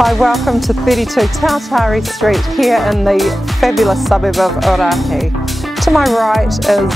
Hi, welcome to 32 Tautari Street here in the fabulous suburb of Ōrākei. To my right is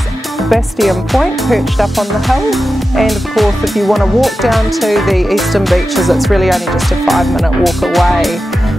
Bastion Point perched up on the hill and of course if you want to walk down to the eastern beaches it's really only just a five minute walk away.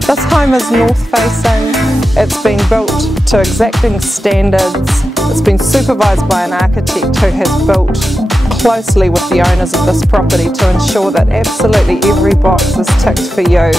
This home is north facing, it's been built to exacting standards, it's been supervised by an architect who has built closely with the owners of this property to ensure that absolutely every box is ticked for you,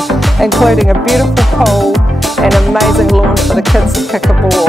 including a beautiful pool and amazing lawn for the kids to kick a ball.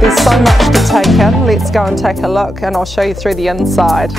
There's so much to take in, let's go and take a look and I'll show you through the inside.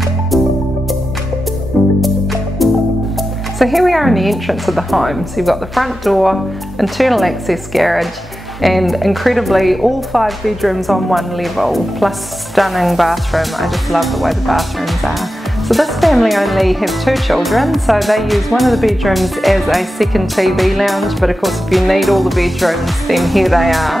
So here we are in the entrance of the home. So you've got the front door, internal access garage, and incredibly all five bedrooms on one level plus stunning bathroom. I just love the way the bathrooms are. So this family only have two children so they use one of the bedrooms as a second TV lounge but of course if you need all the bedrooms then here they are.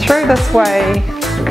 Through this way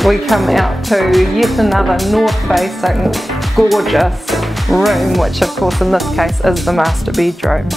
we come out to yet another north facing gorgeous room which of course in this case is the master bedroom.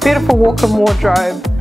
Beautiful walk-in wardrobe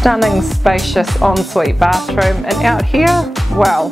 stunning spacious ensuite bathroom and out here well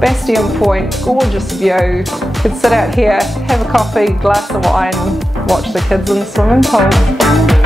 Bastion Point gorgeous view. Could sit out here have a coffee glass of wine watch the kids in the swimming pool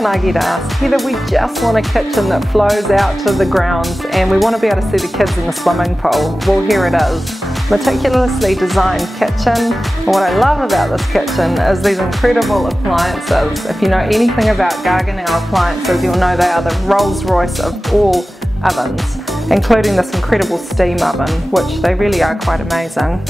often I get asked whether we just want a kitchen that flows out to the grounds and we want to be able to see the kids in the swimming pool. Well here it is. Meticulously designed kitchen. what I love about this kitchen is these incredible appliances. If you know anything about Gaggenau appliances you'll know they are the Rolls Royce of all ovens including this incredible steam oven which they really are quite amazing.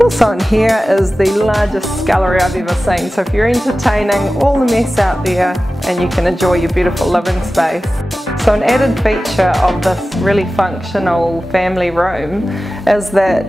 Also in here is the largest scullery I've ever seen. So if you're entertaining all the mess out there and you can enjoy your beautiful living space. So an added feature of this really functional family room is that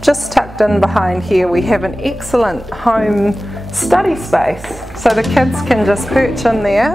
just tucked in behind here we have an excellent home study space. So the kids can just perch in there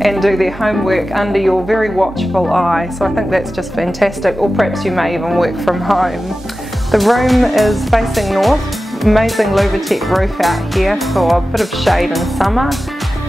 and do their homework under your very watchful eye. So I think that's just fantastic or perhaps you may even work from home. The room is facing north, amazing Louvretec roof out here for a bit of shade in summer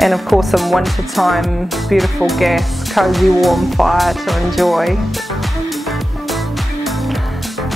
and of course in winter time beautiful gas, cosy warm fire to enjoy.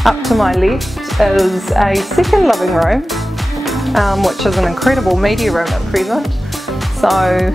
Up to my left is a second living room um, which is an incredible media room at present. So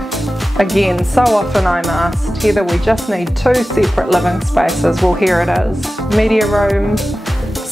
again, so often I'm asked, Heather, we just need two separate living spaces. Well, here it is. Media room,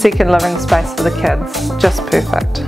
second living space for the kids, just perfect.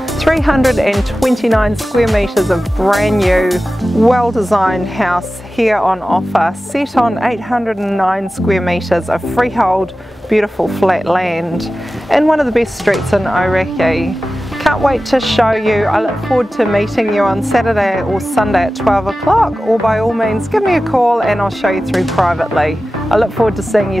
329 square metres of brand new, well-designed house here on offer, set on 809 square metres of freehold, beautiful flat land in one of the best streets in Ōrākei. Can't wait to show you. I look forward to meeting you on Saturday or Sunday at 12 o'clock or by all means give me a call and I'll show you through privately. I look forward to seeing you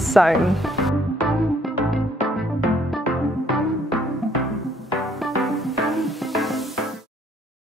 soon.